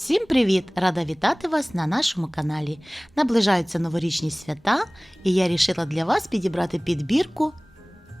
Всім привіт! Рада вітати вас на нашому каналі. Наближаються новорічні свята, і я рішила для вас підібрати підбірку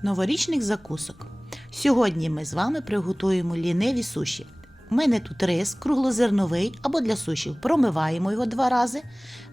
новорічних закусок. Сьогодні ми з вами приготуємо ліниві суші. У мене тут рис круглозерновий або для сушів. Промиваємо його два рази.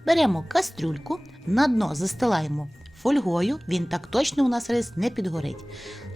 Беремо кастрюльку, на дно застилаємо фольгою, він так точно у нас рис не підгорить.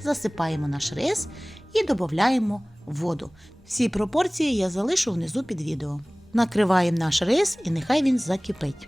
Засипаємо наш рис і додаємо воду. Всі пропорції я залишу внизу під відео. Накриваємо наш рис і нехай він закипить.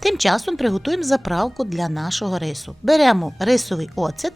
Тим часом приготуємо заправку для нашого рису. Беремо рисовий оцет,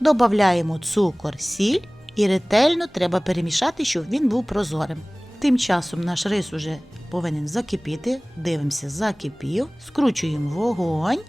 додаємо цукор, сіль і ретельно треба перемішати, щоб він був прозорим. Тим часом наш рис уже повинен закипіти. Дивимося, закипів, скручуємо вогонь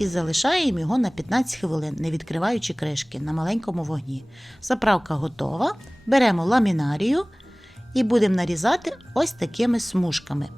і залишаємо його на 15 хвилин, не відкриваючи кришки на маленькому вогні. Заправка готова. Беремо ламінарію і будемо нарізати ось такими смужками.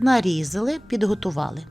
Нарізали, підготували.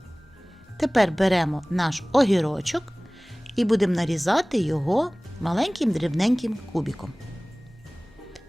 Тепер беремо наш огірочок і будемо нарізати його маленьким дрібненьким кубиком.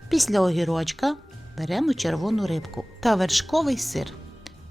Після огірочка беремо червону рибку та вершковий сир.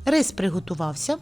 Рис приготувався.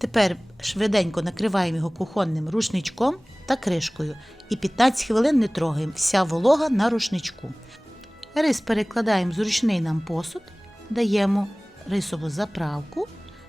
Тепер швиденько накриваємо його кухонним рушничком та кришкою і 15 хвилин не трогаємо. Вся волога на рушничку. Рис перекладаємо в зручний нам посуд, даємо рисову заправку,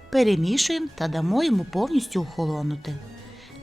перемішуємо та дамо йому повністю охолонути.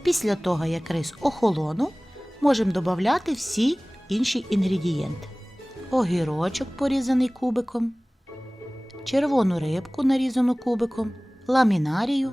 Після того, як рис охолонув, можемо додати всі інші інгредієнти: огірочок порізаний кубиком, червону рибку нарізану кубиком, ламінарію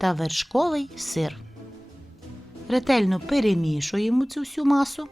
та вершковий сир. Ретельно перемішуємо цю всю масу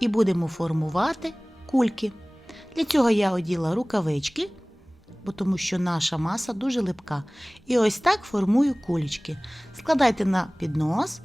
і будемо формувати кульки. Для цього я оділа рукавички, бо тому що наша маса дуже липка. І ось так формую кулечки. Складайте на піднос.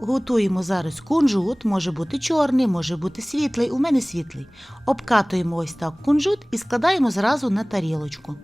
Готуємо зараз кунжут, може бути чорний, може бути світлий. У мене світлий. Обкатуємо ось так кунжут і складаємо зразу на тарілочку.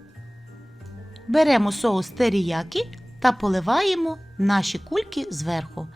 Беремо соус теріякі та поливаємо наші кульки зверху.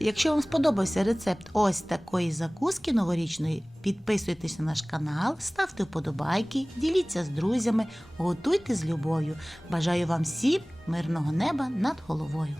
Якщо вам сподобався рецепт ось такої закуски новорічної, підписуйтесь на наш канал, ставте вподобайки, діліться з друзями, готуйте з любов'ю. Бажаю вам всім мирного неба над головою.